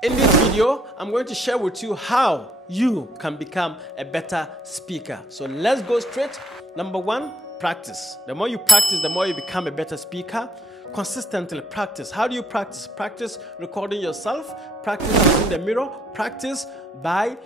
In this video, I'm going to share with you how you can become a better speaker. So let's go straight. Number one, practice. The more you practice, the more you become a better speaker. Consistently practice. How do you practice? Practice recording yourself, practice in the mirror, practice by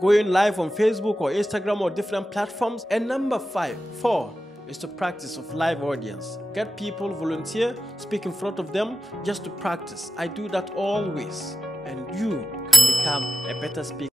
going live on Facebook or Instagram or different platforms. And number five, four, is to practice with live audience. Get people, volunteer, speak in front of them just to practice. I do that always. And you can become a better speaker.